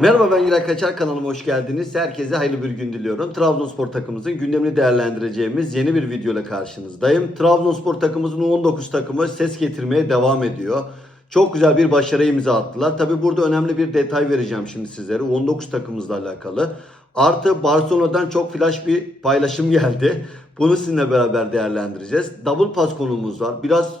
Merhaba ben Giray Kaçar kanalıma hoş geldiniz. Herkese hayırlı bir gün diliyorum. Trabzonspor takımımızın gündemini değerlendireceğimiz yeni bir video ile karşınızdayım. Trabzonspor takımımızın U19 takımı ses getirmeye devam ediyor. Çok güzel bir başarı imza attılar. Tabi burada önemli bir detay vereceğim şimdi sizlere. U19 takımımızla alakalı. Artı Barcelona'dan çok flash bir paylaşım geldi. Bunu sizinle beraber değerlendireceğiz. Double pass konumuz var. Biraz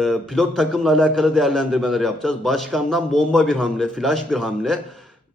e, pilot takımla alakalı değerlendirmeler yapacağız. Başkandan bomba bir hamle, flash bir hamle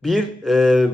bir e,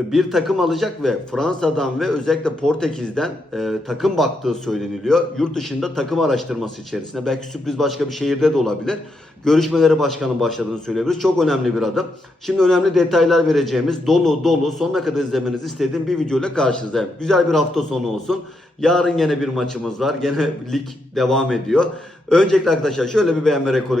bir takım alacak ve Fransa'dan ve özellikle Portekiz'den e, takım baktığı söyleniliyor. Yurt dışında takım araştırması içerisinde belki sürpriz başka bir şehirde de olabilir. Görüşmeleri başkanın başladığını söyleyebiliriz. Çok önemli bir adım. Şimdi önemli detaylar vereceğimiz dolu dolu sonuna kadar izlemenizi istediğim bir video ile karşınızdayım. Güzel bir hafta sonu olsun. Yarın gene bir maçımız var. Gene lig devam ediyor. Öncelikle arkadaşlar şöyle bir beğenme rekoru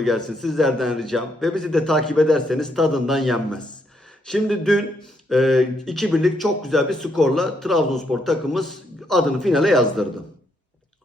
gelsin. Sizlerden ricam ve bizi de takip ederseniz tadından yenmez. Şimdi dün e, iki birlik çok güzel bir skorla Trabzonspor takımımız adını finale yazdırdı.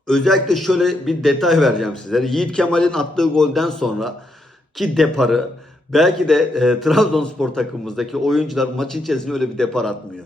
Özellikle şöyle bir detay vereceğim sizlere. Yiğit Kemal'in attığı golden sonra ki deparı belki de e, Trabzonspor takımımızdaki oyuncular maçın içerisinde öyle bir depar atmıyor.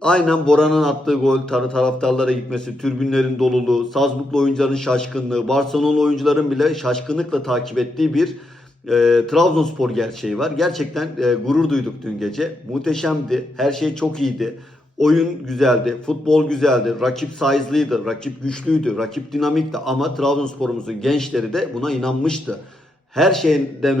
Aynen Bora'nın attığı gol, tar taraftarlara gitmesi, tribünlerin doluluğu, Salzburglu oyuncuların şaşkınlığı, Barcelona oyuncuların bile şaşkınlıkla takip ettiği bir e, Trabzonspor gerçeği var. Gerçekten e, gurur duyduk dün gece. Muhteşemdi. Her şey çok iyiydi. Oyun güzeldi, futbol güzeldi, rakip size'lıydı, rakip güçlüydü, rakip dinamikti ama Trabzonspor'umuzun gençleri de buna inanmıştı. Her şeyden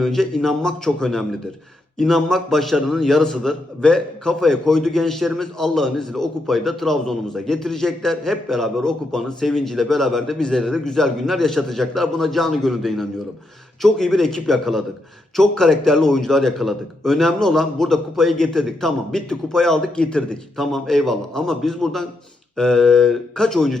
önce inanmak çok önemlidir. İnanmak başarının yarısıdır ve kafaya koydu gençlerimiz Allah'ın izniyle o kupayı da Trabzon'umuza getirecekler. Hep beraber o kupanın sevinciyle beraber de bizlere de güzel günler yaşatacaklar. Buna canı gönülde inanıyorum. Çok iyi bir ekip yakaladık. Çok karakterli oyuncular yakaladık. Önemli olan burada kupayı getirdik. Tamam bitti kupayı aldık getirdik. Tamam eyvallah ama biz buradan eee, kaç oyuncu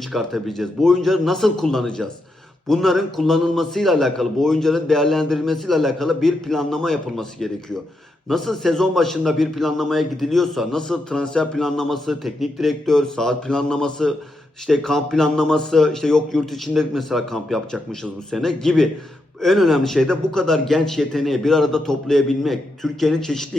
çıkartabileceğiz? Bu oyuncuları nasıl kullanacağız? Bunların kullanılmasıyla alakalı, bu oyuncuların değerlendirilmesiyle alakalı bir planlama yapılması gerekiyor. Nasıl sezon başında bir planlamaya gidiliyorsa, nasıl transfer planlaması, teknik direktör, saat planlaması, işte kamp planlaması, işte yok yurt içinde mesela kamp yapacakmışız bu sene gibi. En önemli şey de bu kadar genç yeteneği bir arada toplayabilmek. Türkiye'nin çeşitli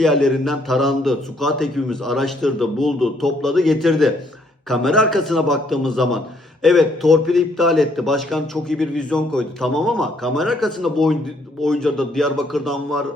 yerlerinden tarandı. Squat ekibimiz araştırdı, buldu, topladı, getirdi. Kamera arkasına baktığımız zaman evet torpili iptal etti. Başkan çok iyi bir vizyon koydu. Tamam ama kamera arkasında bu, oyun, bu Diyarbakır'dan var,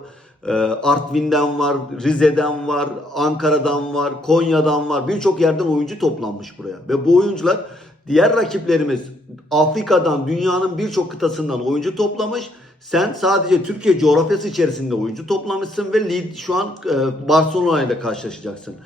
Artvin'den var, Rize'den var, Ankara'dan var, Konya'dan var. Birçok yerden oyuncu toplanmış buraya. Ve bu oyuncular diğer rakiplerimiz Afrika'dan, dünyanın birçok kıtasından oyuncu toplamış. Sen sadece Türkiye coğrafyası içerisinde oyuncu toplamışsın ve lead şu an e, Barcelona ile karşılaşacaksın.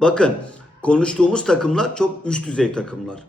Bakın konuştuğumuz takımlar çok üst düzey takımlar.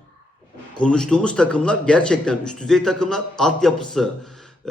Konuştuğumuz takımlar gerçekten üst düzey takımlar. Altyapısı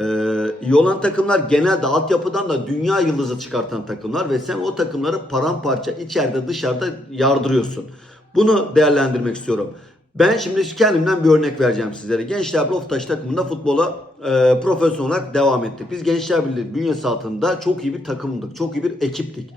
e, iyi olan takımlar genelde altyapıdan da dünya yıldızı çıkartan takımlar ve sen o takımları paramparça içeride dışarıda yardırıyorsun. Bunu değerlendirmek istiyorum. Ben şimdi kendimden bir örnek vereceğim sizlere. Gençler Loftaş takımında futbola e, profesyonel olarak devam ettik. Biz Gençler Birliği bünyesi altında çok iyi bir takımdık. Çok iyi bir ekiptik.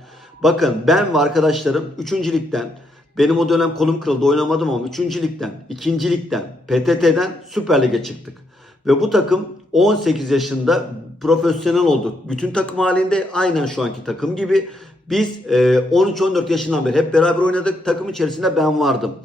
Bakın ben ve arkadaşlarım 3. ligden benim o dönem kolum kırıldı oynamadım ama 3. ligden, 2. ligden, PTT'den Süper Lig'e çıktık. Ve bu takım 18 yaşında profesyonel oldu. Bütün takım halinde aynen şu anki takım gibi. Biz e, 13-14 yaşından beri hep beraber oynadık. Takım içerisinde ben vardım.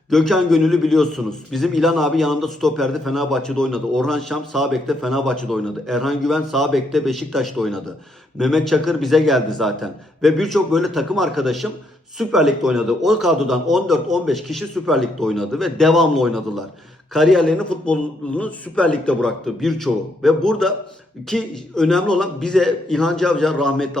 Gökhan Gönül'ü biliyorsunuz. Bizim İlan abi yanında stoperde Fenerbahçe'de oynadı. Orhan Şam sağ bekte Fenerbahçe'de oynadı. Erhan Güven sağ bekte Beşiktaş'ta oynadı. Mehmet Çakır bize geldi zaten. Ve birçok böyle takım arkadaşım Süper Lig'de oynadı. O kadrodan 14-15 kişi Süper Lig'de oynadı ve devamlı oynadılar. Kariyerlerini futbolunu Süper Lig'de bıraktı birçoğu. Ve burada ki önemli olan bize İlhan Cavcar rahmetli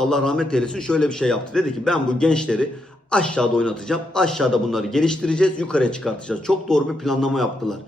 Allah rahmet eylesin şöyle bir şey yaptı. Dedi ki ben bu gençleri aşağıda oynatacağım. Aşağıda bunları geliştireceğiz. Yukarıya çıkartacağız. Çok doğru bir planlama yaptılar.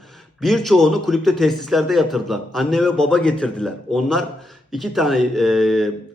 Birçoğunu kulüpte tesislerde yatırdılar. Anne ve baba getirdiler. Onlar iki tane e,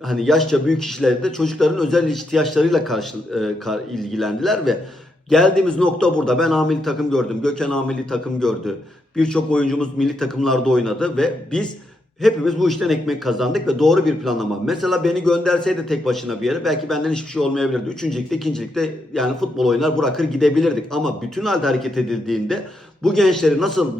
hani yaşça büyük kişilerde çocukların özel ihtiyaçlarıyla karşı e, kar- ilgilendiler ve geldiğimiz nokta burada. Ben amili takım gördüm. Gökhan amili takım gördü. Birçok oyuncumuz milli takımlarda oynadı ve biz Hepimiz bu işten ekmek kazandık ve doğru bir planlama. Mesela beni gönderseydi tek başına bir yere belki benden hiçbir şey olmayabilirdi. Üçüncülükte, ikincilikte yani futbol oynar bırakır gidebilirdik. Ama bütün halde hareket edildiğinde bu gençleri nasıl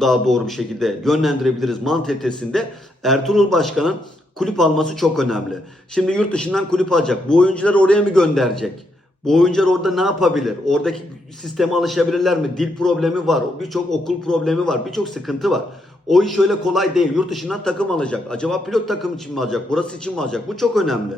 daha doğru bir şekilde yönlendirebiliriz mantalitesinde Ertuğrul Başkan'ın kulüp alması çok önemli. Şimdi yurt dışından kulüp alacak. Bu oyuncuları oraya mı gönderecek? Bu oyuncular orada ne yapabilir? Oradaki sisteme alışabilirler mi? Dil problemi var. Birçok okul problemi var. Birçok sıkıntı var. O iş öyle kolay değil. Yurt dışından takım alacak. Acaba pilot takım için mi alacak? Burası için mi alacak? Bu çok önemli.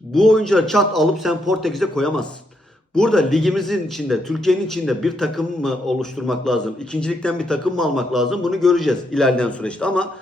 Bu oyuncuları çat alıp sen Portekiz'e koyamazsın. Burada ligimizin içinde, Türkiye'nin içinde bir takım mı oluşturmak lazım? İkincilikten bir takım mı almak lazım? Bunu göreceğiz ilerleyen süreçte ama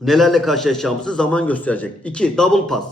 nelerle karşılaşacağımızı zaman gösterecek. 2. Double pass.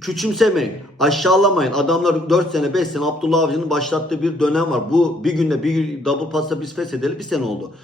Küçümsemeyin, aşağılamayın. Adamlar 4 sene 5 sene Abdullah Avcı'nın başlattığı bir dönem var. Bu bir günde bir double pass'la biz feshedeli bir sene oldu.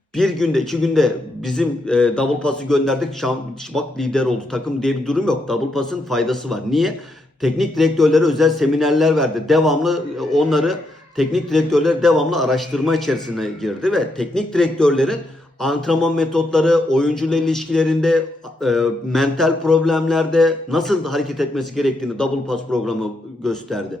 Bir günde iki günde bizim e, double pass'ı gönderdik. Şam, bak lider oldu takım diye bir durum yok. Double pass'ın faydası var. Niye? Teknik direktörlere özel seminerler verdi. Devamlı e, onları teknik direktörler devamlı araştırma içerisine girdi ve teknik direktörlerin antrenman metotları, oyuncuyla ilişkilerinde, e, mental problemlerde nasıl hareket etmesi gerektiğini Double Pass programı gösterdi.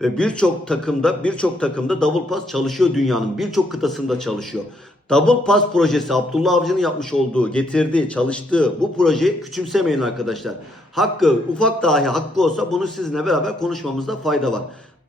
Ve birçok takımda, birçok takımda Double Pass çalışıyor dünyanın. Birçok kıtasında çalışıyor. Double Pass projesi Abdullah Avcı'nın yapmış olduğu, getirdiği, çalıştığı bu projeyi küçümsemeyin arkadaşlar. Hakkı, ufak dahi hakkı olsa bunu sizinle beraber konuşmamızda fayda var.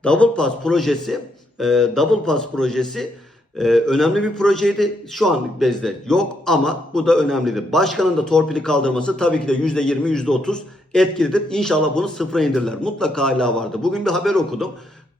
Double Pass projesi, e, Double Pass projesi ee, önemli bir projeydi. Şu anlık bezde yok ama bu da önemlidir. Başkanın da torpili kaldırması tabii ki de %20, %30 etkilidir. İnşallah bunu sıfıra indirler. Mutlaka hala vardı. Bugün bir haber okudum.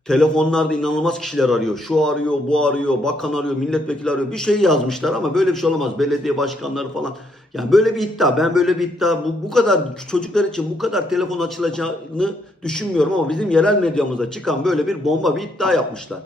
Telefonlarda inanılmaz kişiler arıyor. Şu arıyor, bu arıyor, bakan arıyor, milletvekili arıyor. Bir şey yazmışlar ama böyle bir şey olamaz. Belediye başkanları falan. Yani böyle bir iddia. Ben böyle bir iddia bu, bu kadar çocuklar için bu kadar telefon açılacağını düşünmüyorum ama bizim yerel medyamızda çıkan böyle bir bomba bir iddia yapmışlar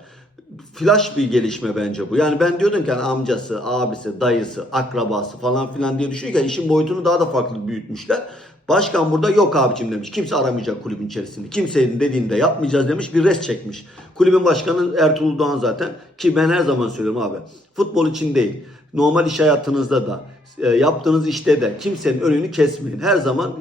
flash bir gelişme bence bu. Yani ben diyordum ki hani amcası, abisi, dayısı, akrabası falan filan diye düşünürken işin boyutunu daha da farklı büyütmüşler. Başkan burada yok abicim demiş. Kimse aramayacak kulübün içerisinde. Kimsenin dediğinde yapmayacağız demiş. Bir res çekmiş. Kulübün başkanı Ertuğrul Doğan zaten. Ki ben her zaman söylüyorum abi. Futbol için değil. Normal iş hayatınızda da e, yaptığınız işte de kimsenin önünü kesmeyin. Her zaman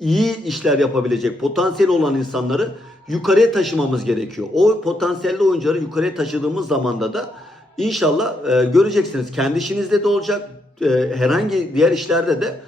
iyi işler yapabilecek potansiyel olan insanları yukarıya taşımamız gerekiyor. O potansiyelli oyuncuları yukarıya taşıdığımız zamanda da inşallah e, göreceksiniz. Kendi işinizde de olacak. E, herhangi diğer işlerde de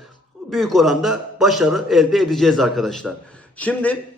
büyük oranda başarı elde edeceğiz arkadaşlar. Şimdi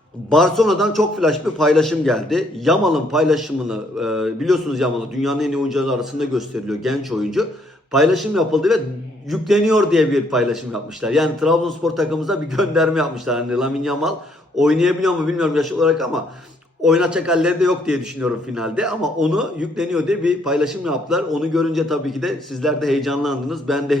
Barcelona'dan çok flash bir paylaşım geldi. Yamal'ın paylaşımını e, biliyorsunuz Yamal'ı dünyanın en iyi oyuncuları arasında gösteriliyor genç oyuncu. Paylaşım yapıldı ve yükleniyor diye bir paylaşım yapmışlar. Yani Trabzonspor takımımıza bir gönderme yapmışlar. Hani Lamine Yamal oynayabiliyor mu bilmiyorum yaş olarak ama oynatacak halleri de yok diye düşünüyorum finalde ama onu yükleniyor diye bir paylaşım yaptılar. Onu görünce tabii ki de sizler de heyecanlandınız. Ben de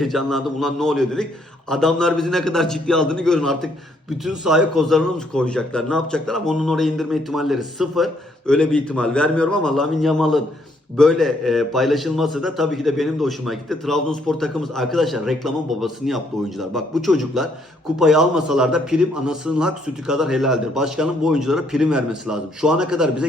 heyecanlandım. Ulan ne oluyor dedik. Adamlar bizi ne kadar ciddi aldığını görün. Artık bütün sahaya kozlarını koyacaklar? Ne yapacaklar? Ama onun oraya indirme ihtimalleri sıfır. Öyle bir ihtimal vermiyorum ama Lamine Yamal'ın böyle e, paylaşılması da tabii ki de benim de hoşuma gitti. Trabzonspor takımımız arkadaşlar reklamın babasını yaptı oyuncular. Bak bu çocuklar kupayı almasalar da prim anasının hak sütü kadar helaldir. Başkanın bu oyunculara prim vermesi lazım. Şu ana kadar bize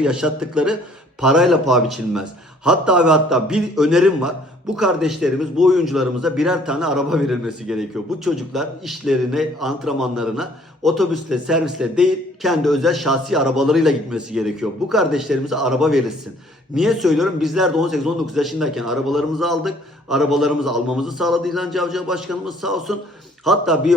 yaşattıkları parayla paha biçilmez. Hatta ve hatta bir önerim var. Bu kardeşlerimiz, bu oyuncularımıza birer tane araba verilmesi gerekiyor. Bu çocuklar işlerine, antrenmanlarına otobüsle, servisle değil kendi özel şahsi arabalarıyla gitmesi gerekiyor. Bu kardeşlerimize araba verilsin. Niye söylüyorum? Bizler de 18-19 yaşındayken arabalarımızı aldık. Arabalarımızı almamızı sağladı İlhan Cavcı Başkanımız sağ olsun. Hatta bir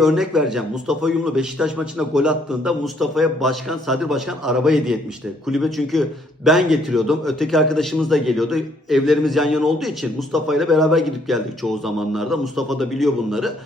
örnek vereceğim. Mustafa Yumlu Beşiktaş maçında gol attığında Mustafa'ya başkan, Sadir Başkan araba hediye etmişti. Kulübe çünkü ben getiriyordum. Öteki arkadaşımız da geliyordu. Evlerimiz yan yana olduğu için Mustafa ile beraber gidip geldik çoğu zamanlarda. Mustafa da biliyor bunları.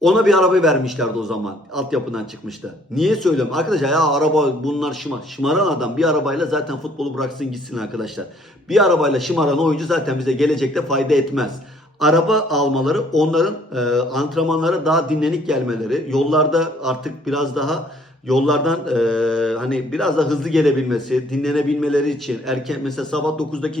Ona bir araba vermişlerdi o zaman. Altyapıdan çıkmıştı. Niye söylüyorum? Arkadaşlar ya araba bunlar şımar. Şımaran adam bir arabayla zaten futbolu bıraksın gitsin arkadaşlar. Bir arabayla şımaran oyuncu zaten bize gelecekte fayda etmez araba almaları onların e, antrenmanlara daha dinlenik gelmeleri, yollarda artık biraz daha yollardan e, hani biraz da hızlı gelebilmesi, dinlenebilmeleri için erken mesela sabah 9'daki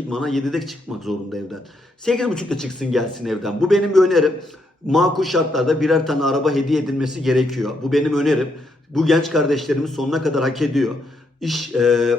idmana 7'de çıkmak zorunda evden. 8.30'da çıksın gelsin evden. Bu benim bir önerim. Makul şartlarda birer tane araba hediye edilmesi gerekiyor. Bu benim önerim. Bu genç kardeşlerimiz sonuna kadar hak ediyor. İş e,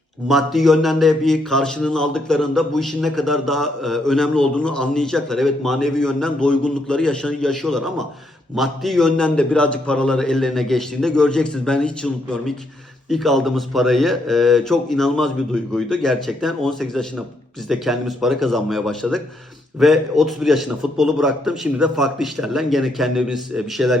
maddi yönden de bir karşılığını aldıklarında bu işin ne kadar daha e, önemli olduğunu anlayacaklar. Evet manevi yönden doygunlukları yaşıyorlar ama maddi yönden de birazcık paraları ellerine geçtiğinde göreceksiniz. Ben hiç unutmuyorum ilk ilk aldığımız parayı e, çok inanılmaz bir duyguydu. Gerçekten 18 yaşında biz de kendimiz para kazanmaya başladık. Ve 31 yaşında futbolu bıraktım. Şimdi de farklı işlerle gene kendimiz e, bir şeyler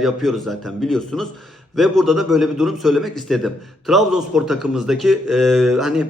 yapıyoruz zaten biliyorsunuz. Ve burada da böyle bir durum söylemek istedim. Trabzonspor takımımızdaki e, hani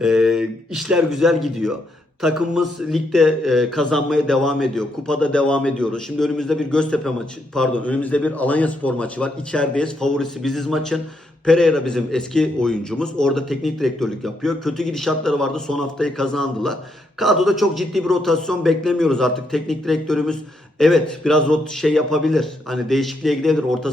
e, işler güzel gidiyor. Takımımız ligde e, kazanmaya devam ediyor. Kupada devam ediyoruz. Şimdi önümüzde bir Göztepe maçı, pardon önümüzde bir Alanya Spor maçı var. İçerideyiz. Favorisi biziz maçın. Pereira bizim eski oyuncumuz. Orada teknik direktörlük yapıyor. Kötü gidişatları vardı. Son haftayı kazandılar. Kadroda çok ciddi bir rotasyon beklemiyoruz artık. Teknik direktörümüz evet biraz rot şey yapabilir. Hani değişikliğe gidebilir. Orta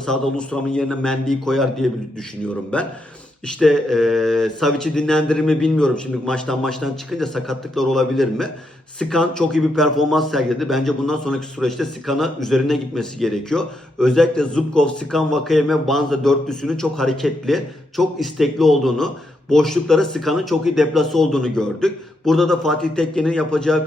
sahada Lustram'ın yerine Mendy'yi koyar diye düşünüyorum ben. İşte e, Savic'i dinlendirir mi bilmiyorum. Şimdi maçtan maçtan çıkınca sakatlıklar olabilir mi? Skan çok iyi bir performans sergiledi. Bence bundan sonraki süreçte Skan'a üzerine gitmesi gerekiyor. Özellikle Zubkov, Skan, Vakayeme, Banza dörtlüsünün çok hareketli, çok istekli olduğunu, boşluklara Skan'ın çok iyi deplası olduğunu gördük. Burada da Fatih Tekke'nin yapacağı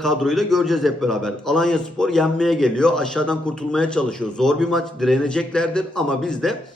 kadroyu da göreceğiz hep beraber. Alanya Spor yenmeye geliyor. Aşağıdan kurtulmaya çalışıyor. Zor bir maç. Direneceklerdir ama biz de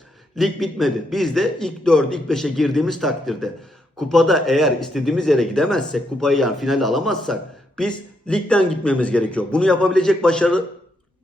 Lig bitmedi. Biz de ilk 4, ilk 5'e girdiğimiz takdirde kupada eğer istediğimiz yere gidemezsek, kupayı yani finale alamazsak biz ligden gitmemiz gerekiyor. Bunu yapabilecek başarı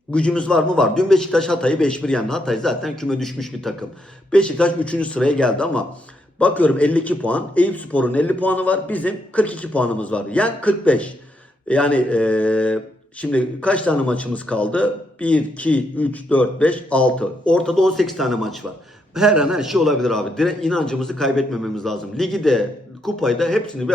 gücümüz var mı? Var. Dün Beşiktaş Hatay'ı 5-1 yendi. Hatay zaten küme düşmüş bir takım. Beşiktaş 3. sıraya geldi ama bakıyorum 52 puan. Eyüp Spor'un 50 puanı var. Bizim 42 puanımız var. Yani 45. Yani eee Şimdi kaç tane maçımız kaldı? 1, 2, 3, 4, 5, 6. Ortada 18 tane maç var. Her an her şey olabilir abi. Direkt inancımızı kaybetmememiz lazım. Ligi de, kupayı da hepsini bir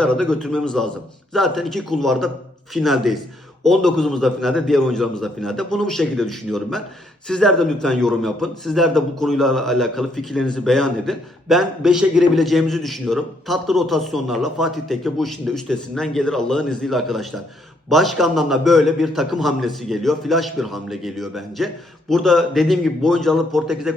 arada götürmemiz lazım. Zaten iki kulvarda finaldeyiz. 19'umuz da finalde, diğer oyuncularımız da finalde. Bunu bu şekilde düşünüyorum ben. Sizler de lütfen yorum yapın. Sizler de bu konuyla alakalı fikirlerinizi beyan edin. Ben 5'e girebileceğimizi düşünüyorum. Tatlı rotasyonlarla Fatih Tekke bu işin de üstesinden gelir Allah'ın izniyle arkadaşlar. Başkandan da böyle bir takım hamlesi geliyor. Flash bir hamle geliyor bence. Burada dediğim gibi bu oyuncu alıp Portekiz'e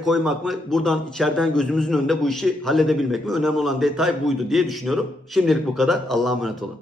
koymak mı? Buradan içeriden gözümüzün önünde bu işi halledebilmek mi? Önemli olan detay buydu diye düşünüyorum. Şimdilik bu kadar. Allah'a emanet olun.